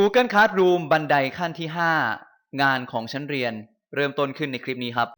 Google Classroom บันไดขั้นที่ 5 งานของชั้นเรียน เริ่มต้นขึ้นในคลิปนี้ครับ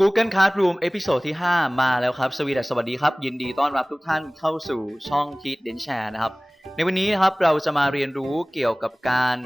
Google Classroom เอพิโซดที่ 5 มาแล้วครับ สวีดัสสวัสดีครับ ยินดีต้อนรับทุกท่านเข้าสู่ช่อง t e a c h เดนแชร์นะครับ ในวันนี้นะครับเราจะมาเรียนรู้เกี่ยวกับการ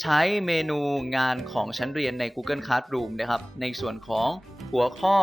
ใช้เมนูงานของชั้นเรียนใน Google Classroom นะครับ ในส่วนของหัวข้อ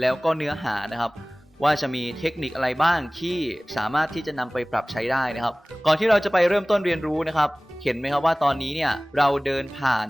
แล้วก็เนื้อหานะครับ ว่าจะมีเทคนิคอะไรบ้างที่สามารถที่จะนำไปปรับใช้ได้นะครับ ก่อนที่เราจะไปเริ่มต้นเรียนรู้นะครับ เห็นไหมครับว่าตอนนี้เนี่ยเราเดินผ่าน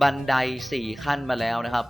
บันได 4 ขั้นมาแล้วนะครับ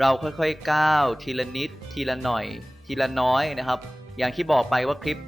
เราค่อยๆก้าวทีละนิดทีละหน่อย ทีละน้อยนะครับ อย่างที่บอกไปว่าคลิป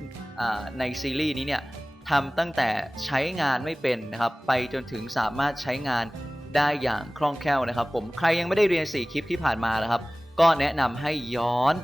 ในซีรีส์นี้เนี่ยทำตั้งแต่ใช้งานไม่เป็นนะครับ ไปจนถึงสามารถใช้งานได้อย่างคล่องแคล่วนะครับ ผมใครยังไม่ได้เรียน 4 คลิปที่ผ่านมานะครับ ก็แนะนำให้ย้อน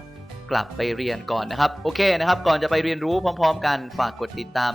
กลับไปเรียนก่อนนะครับ โอเคนะครับ ก่อนจะไปเรียนรู้พร้อม ๆ กันฝากกดติดตาม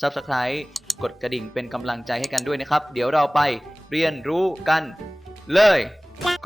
Subscribe กดกระดิ่งเป็นกำลังใจให้กันด้วยนะครับ เดี๋ยวเราไปเรียนรู้กันเลย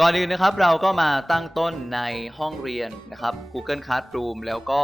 ก่อนอื่นนะครับเราก็มาตั้งต้นในห้องเรียนนะครับ Google Classroom แล้วก็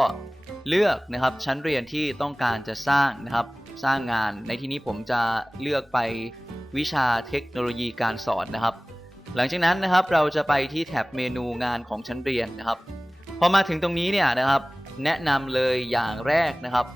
เลือกนะครับชั้นเรียนที่ต้องการจะสร้างนะครับสร้างงาน ในที่นี้ผมจะเลือกไปวิชาเทคโนโลยีการสอนนะครับ หลังจากนั้นนะครับเราจะไปที่แท็บเมนูงานของชั้นเรียนนะครับ อมาถึงตรงนี้เนี่ยนะครับ แนะนำเลยอย่างแรกนะครับ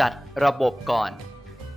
จัดระบบก่อน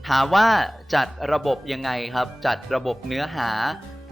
ถามว่าจัดระบบยังไงครับ จัดระบบเนื้อหา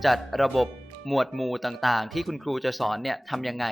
จัดระบบหมวดหมู่ต่างๆ ที่คุณครูจะสอนเนี่ยทำยังไง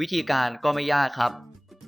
วิธีการก็ไม่ยากครับ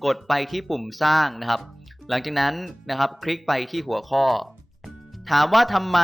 กดไปที่ปุ่มสร้างนะครับ หลังจากนั้นนะครับคลิกไปที่หัวข้อ ถามว่าทำไม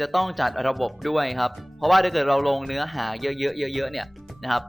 จะต้องจัดระบบด้วยครับ เพราะว่าถ้าเกิดเราลงเนื้อหาเยอะๆเยอะๆเนี่ยนะครับ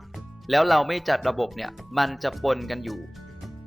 แล้วเราไม่จัดระบบเนี่ยมันจะปนกันอยู่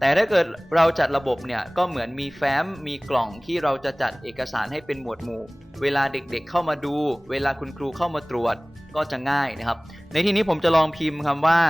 แต่ถ้าเกิดเราจัดระบบเนี่ยก็เหมือนมีแฟ้มมีกล่องที่เราจะจัดเอกสารให้เป็นหมวดหมู่ เวลาเด็กๆเข้ามาดู เวลาคุณครูเข้ามาตรวจก็จะง่ายนะครับ ในที่นี้ผมจะลองพิมพ์คำว่า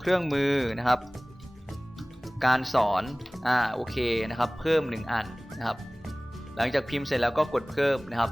เครื่องมือนะครับ การสอนอ่าโอเคนะครับเพิ่ม 1 อันนะครับ หลังจากพิมพ์เสร็จแล้วก็กดเพิ่มนะครับ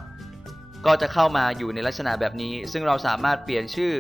ก็จะเข้ามาอยู่ในลักษณะแบบนี้ ซึ่งเราสามารถเปลี่ยนชื่อ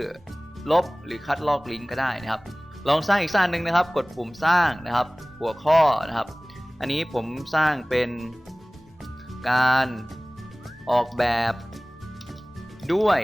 ลบหรือคัดลอกลิงก์ก็ได้นะครับ ลองสร้างอีกสร้างหนึ่งนะครับ กดปุ่มสร้างนะครับ หัวข้อนะครับ อันนี้ผมสร้างเป็นการออกแบบด้วย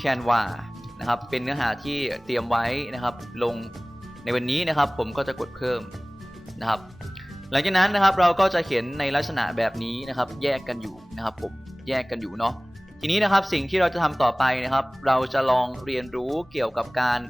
Canva นะครับ เป็นเนื้อหาที่เตรียมไว้นะครับ ลงในวันนี้นะครับ ผมก็จะกดเพิ่มนะครับ หลังจากนั้นนะครับเราก็จะเห็นในลักษณะแบบนี้นะครับ แยกกันอยู่นะครับผมแยกกันอยู่เนาะ ทีนี้นะครับสิ่งที่เราจะทำต่อไปนะครับ เราจะลองเรียนรู้เกี่ยวกับการ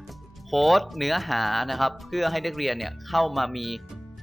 โพสต์เนื้อหานะครับ เพื่อให้นักเรียนเนี่ยเข้ามามี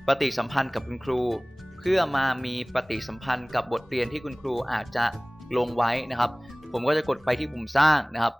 ปฏิสัมพันธ์กับคุณครู เพื่อมามีปฏิสัมพันธ์กับบทเรียนที่คุณครูอาจจะลงไว้นะครับ ผมก็จะกดไปที่ปุ่มสร้างนะครับ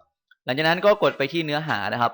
หลังจากนั้นก็กดไปที่เนื้อหานะครับ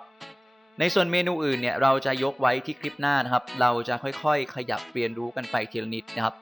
ในส่วนเมนูอื่นเนี่ยเราจะยกไว้ที่คลิปหน้านะครับ เราจะค่อยๆ ขยับเรียนรู้กันไปทีละนิดนะครับ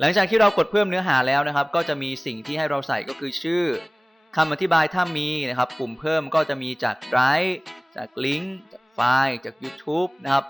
หลังจากที่เรากดเพิ่มเนื้อหาแล้วนะครับ ก็จะมีสิ่งที่ให้เราใส่ก็คือชื่อคำอธิบายถ้ามีนะครับ ปุ่มเพิ่มก็จะมีจากไ i ฟ์จากลิงก์จากไฟล์จาก YouTube นะครับ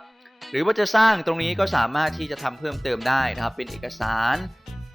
หรือว่าจะสร้างตรงนี้ก็สามารถที่จะทำเพิ่มเติมได้นะครับ เป็นเอกสาร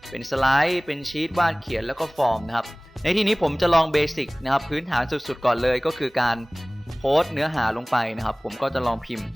เป็นสไลด์ เป็นชีตวาดเขียนแล้วก็ฟอร์มนะครับ ในที่นี้ผมจะลองเบสิกนะครับ พื้นฐานสุดๆก่อนเลยก็คือการโพสต์เนื้อหาลงไปนะครับ ผมก็จะลองพิมพ์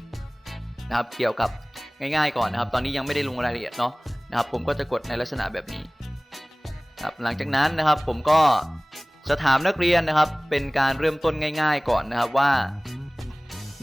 นะครับ เกี่ยวกับง่ายๆก่อนนะครับ ตอนนี้ยังไม่ได้ลงรายละเอียดเนาะ นะครับผมก็จะกดในลักษณะแบบนี้ครับหลังจากนั้นนะครับผมก็จะถามนักเรียนนะครับเป็นการเริ่มต้นง่าย ๆ ก่อนนะครับว่า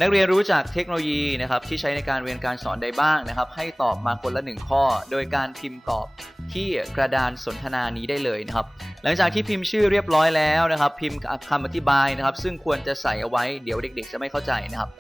นักเรียนรู้จักเทคโนโลยีนะครับที่ใช้ในการเรียนการสอนใดบ้างนะครับ ให้ตอบมาคนละหนึ่งข้อ โดยการพิมพ์ตอบที่กระดานสนทนานี้ได้เลยนะครับ หลังจากที่พิมพ์ชื่อเรียบร้อยแล้วนะครับ พิมพ์คำอธิบายนะครับ ซึ่งควรจะใส่เอาไว้เดี๋ยวเด็ก ๆ จะไม่เข้าใจนะครับ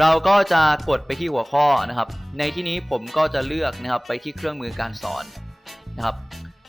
เราก็จะกดไปที่หัวข้อนะครับ ในที่นี้ผมก็จะเลือกนะครับไปที่เครื่องมือการสอนนะครับ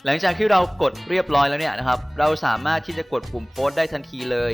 หลังจากที่เรากดเรียบร้อยแล้วเนี่ยนะครับ เราสามารถที่จะกดปุ่มโพสต์ได้ทันทีเลย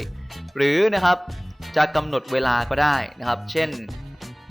หรือนะครับจะกำหนดเวลาก็ได้นะครับ เช่น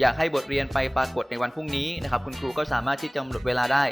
อยากให้บทเรียนไปปรากฏในวันพรุ่งนี้นะครับ คุณครูก็สามารถที่จะกำหนดเวลาได้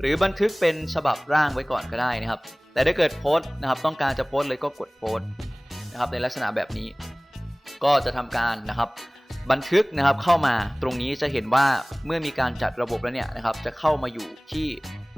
หรือบันทึกเป็นฉบับร่างไว้ก่อนก็ได้นะครับ แต่ถ้าเกิดโพสต์นะครับ ต้องการจะโพสต์เลยก็กดโพสต์นะครับในลักษณะแบบนี้ ก็จะทำการนะครับ บันทึกนะครับเข้ามาตรงนี้จะเห็นว่าเมื่อมีการจัดระบบแล้วเนี่ยนะครับ จะเข้ามาอยู่ที่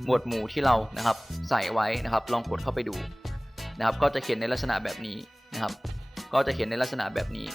หมวดหมู่ที่เรานะครับ ใส่ไว้นะครับ ลองกดเข้าไปดูนะครับ ก็จะเขียนในลักษณะแบบนี้นะครับ ก็จะเขียนในลักษณะแบบนี้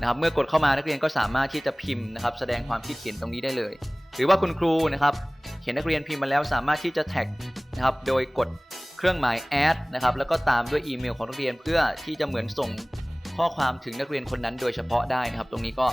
นะครับ เมื่อกดเข้ามานักเรียนก็สามารถที่จะพิมพ์นะครับ แสดงความคิดเห็นตรงนี้ได้เลย หรือว่าคุณครูนะครับเห็นนักเรียนพิมพ์มาแล้วสามารถที่จะแท็กนะครับ โดยกดเครื่องหมาย add นะครับ แล้วก็ตามด้วยอีเมลของนักเรียนเพื่อที่จะเหมือนส่ง ข้อความถึงนักเรียนคนนั้นโดยเฉพาะได้นะครับ ตรงนี้ก็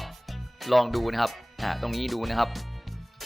ลองดูนะครับอ่าตรงนี้ดูนะครับ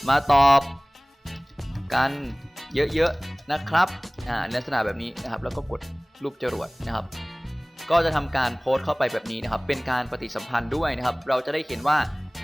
มาตอบกันเยอะๆนะครับอ่าลักษณะแบบนี้นะครับ แล้วก็กดรูปจรวดนะครับ ก็จะทำการโพสต์เข้าไปแบบนี้นะครับ เป็นการปฏิสัมพันธ์ด้วยนะครับ เราจะได้เห็นว่า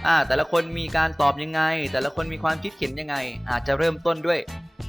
อ่าแต่ละคนมีการตอบยังไง แต่ละคนมีความคิดเห็นยังไง อาจจะเริ่มต้นด้วย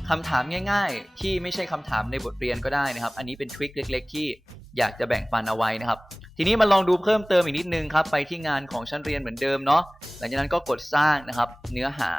คำถามง่าย ๆ ที่ไม่ใช่คำถามในบทเรียนก็ได้นะครับ อันนี้เป็นทริคเล็ก ๆ ที่อยากจะแบ่งปันเอาไว้นะครับ ทีนี้มาลองดูเพิ่มเติมอีกนิดนึงครับ ไปที่งานของชั้นเรียนเหมือนเดิมเนาะหลังจากนั้นก็กดสร้างนะครับเนื้อหา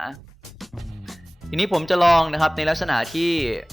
ทีนี้ผมจะลองนะครับในลักษณะที่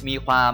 มีความ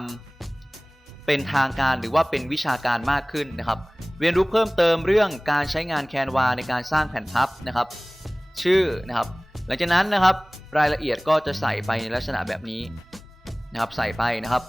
เป็นทางการหรือว่าเป็นวิชาการมากขึ้นนะครับ เรียนรู้เพิ่มเติมเรื่องการใช้งานแคนวาในการสร้างแผ่นพับนะครับ ชื่อนะครับ หลังจากนั้นนะครับรายละเอียดก็จะใส่ไปในลักษณะแบบนี้นะครับ ใส่ไปนะครับ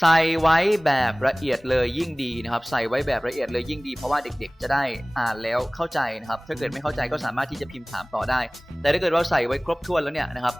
ใส่ไว้แบบละเอียดเลยยิ่งดีนะครับ ใส่ไว้แบบละเอียดเลยยิ่งดี เพราะว่าเด็กๆ จะได้อ่านแล้วเข้าใจนะครับ ถ้าเกิดไม่เข้าใจก็สามารถที่จะพิมพ์ถามต่อได้ แต่ถ้าเกิดเราใส่ไว้ครบถ้วนแล้วเนี่ยนะครับ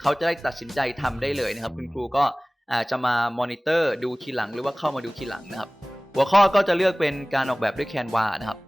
เขาจะได้ตัดสินใจทำได้เลยนะครับ คุณครูก็อาจจะมามอนิเตอร์ดูทีหลังหรือว่าเข้ามาดูทีหลังนะครับ หัวข้อก็จะเลือกเป็นการออกแบบด้วยแคนวานะครับ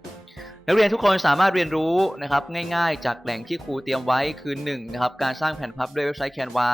นักเรียนทุกคนสามารถเรียนรู้นะครับง่ายๆ จากแหล่งที่ครูเตรียมไว้คือ1นะครับการสร้างแผ่นพับด้วยเว็บไซต์แคนวา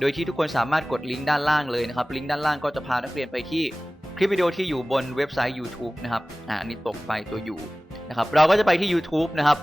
โดยที่ทุกคนสามารถกดลิงก์ด้านล่างเลยนะครับ ลิงก์ด้านล่างก็จะพานักเรียนไปที่คลิปวิดีโอที่อยู่บนเว็บไซต์ YouTube นะครับ อ่าอันนี้ตกไปตัวอยู่นะครับ เราก็จะไปที่ YouTube นะครับ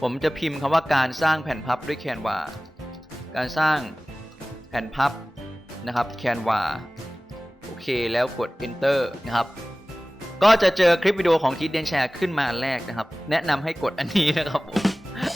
ผมจะพิมพ์คำว่าการสร้างแผ่นพับด้วยแคนวา การสร้างแผ่นพับนะครับแคนวา โอเค แล้วกด enter นะครับก็จะเจอคลิปวิดีโอของทีเดนแชร์ขึ้นมาแรกนะครับ แนะนำให้กดอันนี้นะครับ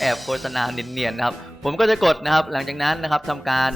แอบโฆษณาเนียนๆนะครับ ผมก็จะกดนะครับ หลังจากนั้นนะครับทำการ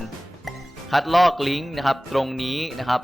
คัดลอกลิงก์นะครับ ตรงนี้นะครับ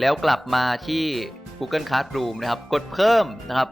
แล้วกลับมาที่ Google Classroom นะครับ กดเพิ่มนะครับ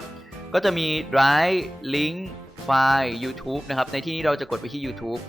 ก็จะมี Drive Link ไฟล์ YouTube นะครับ ในที่นี้เราจะกดไปที่ YouTube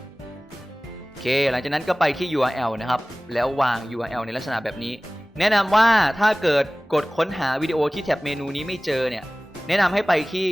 โอเค หลังจากนั้นก็ไปที่ URL นะครับ แล้ววาง URL ในลักษณะแบบนี้ แนะนำว่าถ้าเกิดกดค้นหาวิดีโอที่แท็บเมนูนี้ไม่เจอเนี่ย แนะนำให้ไปที่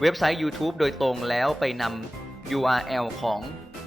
เว็บไซต์ YouTube โดยตรงแล้วไปนำ URL ของ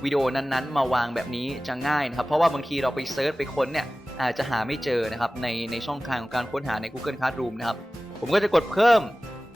วิดีโอนั้นๆ มาวางแบบนี้จะง่ายนะครับ เพราะว่าบางทีเราไปเซิร์ชไปค้นเนี่ยอาจจะหาไม่เจอนะครับในในช่องทางของการค้นหาใน Google Classroom นะครับ ผมก็จะกดเพิ่ม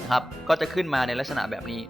นะครับก็จะขึ้นมาในลักษณะแบบนี้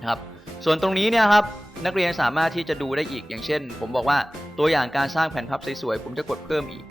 นะครับส่วนตรงนี้เนี่ยครับนักเรียนสามารถที่จะดูได้อีกอย่างเช่น ผมบอกว่าตัวอย่างการสร้างแผ่นพับสวยๆผมจะกดเพิ่มอีก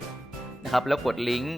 นะครับแล้วกดลิงก์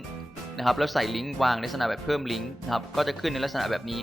นะครับแล้วใส่ลิงก์วางในลักษณะแบบเพิ่มลิงก์นะครับก็จะขึ้นในลักษณะแบบนี้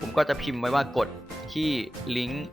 ผมก็จะพิมพ์ไว้ว่ากดที่ลิงก์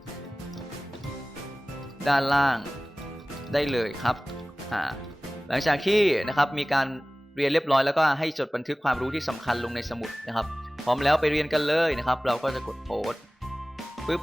ด้านล่างได้เลยครับหลังจากที่นะครับมีการเรียนเรียบร้อยแล้วก็ให้จดบันทึกความรู้ที่สำคัญลงในสมุดนะครับ พร้อมแล้วไปเรียนกันเลยนะครับ เราก็จะกดโพสต์ปึ๊บ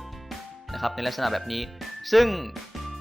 นะครับในลักษณะแบบนี้ ซึ่ง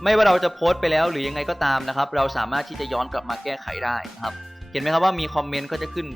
ไม่ว่าเราจะโพสต์ไปแล้วหรือยังไงก็ตามนะครับ เราสามารถที่จะย้อนกลับมาแก้ไขได้นะครับ เห็นไหมครับว่ามีคอมเมนต์ก็จะขึ้น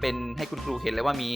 เป็นให้คุณครูเห็นเลยว่ามี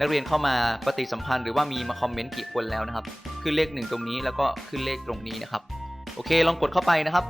นักเรียนเข้ามาปฏิสัมพันธ์หรือว่ามีมาคอมเมนต์กี่คนแล้วนะครับ ขึ้นเลขหนึ่งตรงนี้แล้วก็ขึ้นเลขตรงนี้นะครับ โอเค ลองกดเข้าไปนะครับ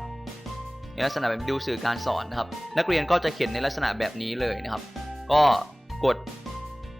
ในลักษณะแบบดูสื่อการสอนนะครับ นักเรียนก็จะเขียนในลักษณะแบบนี้เลยนะครับ ก็กด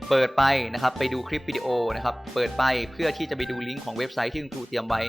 เปิดไปนะครับ ไปดูคลิปวิดีโอนะครับ เปิดไปเพื่อที่จะไปดูลิงก์ของเว็บไซต์ที่คุณครูเตรียมไว้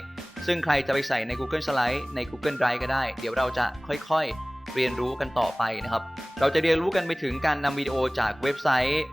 ซึ่งใครจะไปใส่ใน Google Slide ใน Google Drive ก็ได้ เดี๋ยวเราจะค่อยๆ เรียนรู้กันต่อไปนะครับ เราจะเรียนรู้กันไปถึงการนำวิดีโอจากเว็บไซต์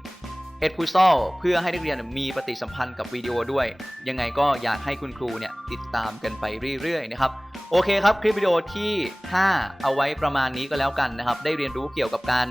e d p u z l เพื่อให้นักเรียนมีปฏิสัมพันธ์กับวิดีโอด้วย ยังไงก็อยากให้คุณครูเนี่ยติดตามกันไปเรื่อยๆนะครับโอเคครับ คลิปวิดีโอที่ 5 เอาไว้ประมาณนี้ก็แล้วกันนะครับ ได้เรียนรู้เกี่ยวกับการ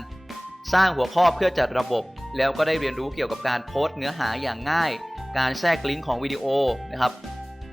สร้างหัวข้อเพื่อจัดระบบ แล้วก็ได้เรียนรู้เกี่ยวกับการโพสต์เนื้อหาอย่างง่าย การแทรกลิงก์ของวิดีโอนะครับ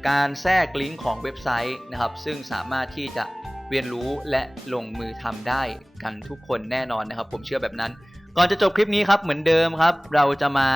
การแทรกลิงก์ของเว็บไซต์นะครับ ซึ่งสามารถที่จะเรียนรู้และลงมือทำได้กันทุกคนแน่นอนนะครับ ผมเชื่อแบบนั้น ก่อนจะจบคลิปนี้ครับเหมือนเดิมครับ เราจะมา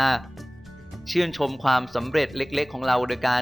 ชื่นชมความสำเร็จเล็ก ๆ ของเราโดยการ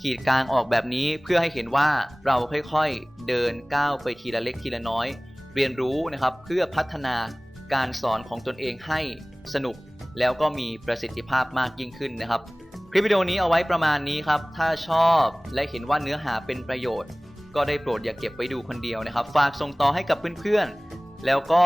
ขีดกลางออกแบบนี้เพื่อให้เห็นว่าเราค่อยๆเดินก้าวไปทีละเล็กทีละน้อย เรียนรู้นะครับ เพื่อพัฒนาการสอนของตนเองให้สนุกแล้วก็มีประสิทธิภาพมากยิ่งขึ้นนะครับ คลิปวิดีโอนี้เอาไว้ประมาณนี้ครับ ถ้าชอบและเห็นว่าเนื้อหาเป็นประโยชน์ ก็ได้โปรดอย่าเก็บไว้ดูคนเดียวนะครับ ฝากส่งต่อให้กับเพื่อนๆ แล้วก็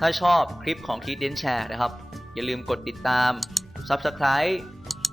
ถ้าชอบคลิปของทีเดนแชร์นะครับ อย่าลืมกดติดตาม Subscribe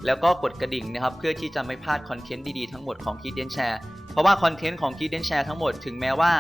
แล้วก็กดกระดิ่งนะครับ เพื่อที่จะไม่พลาดคอนเทนต์ดีๆทั้งหมดของ k i d d e n Share เพราะว่าคอนเทนต์ของ k i d d e n Share ทั้งหมดถึงแม้ว่า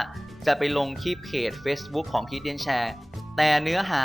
จะไปลงที่เพจ Facebook ของ k i d d e n Share แต่เนื้อหา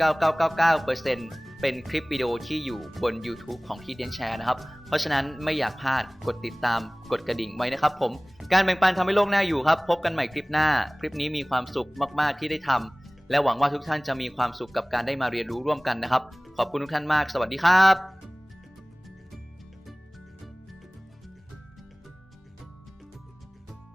99.9999%เป็นคลิปวิดีโอที่อยู่บน YouTube ของ k i d d e n Share นะครับ เพราะฉะนั้นไม่อยากพลาดกดติดตามกดกระดิ่งไว้นะครับผม การแบ่งปันทำให้โลกหน้าอยู่ครับ พบกันใหม่คลิปหน้า คลิปนี้มีความสุขมาก ๆ ที่ได้ทำและหวังว่าทุกท่านจะมีความสุขกับการได้มาเรียนรู้ร่วมกันนะครับ ขอบคุณทุกท่านมาก สวัสดีครับ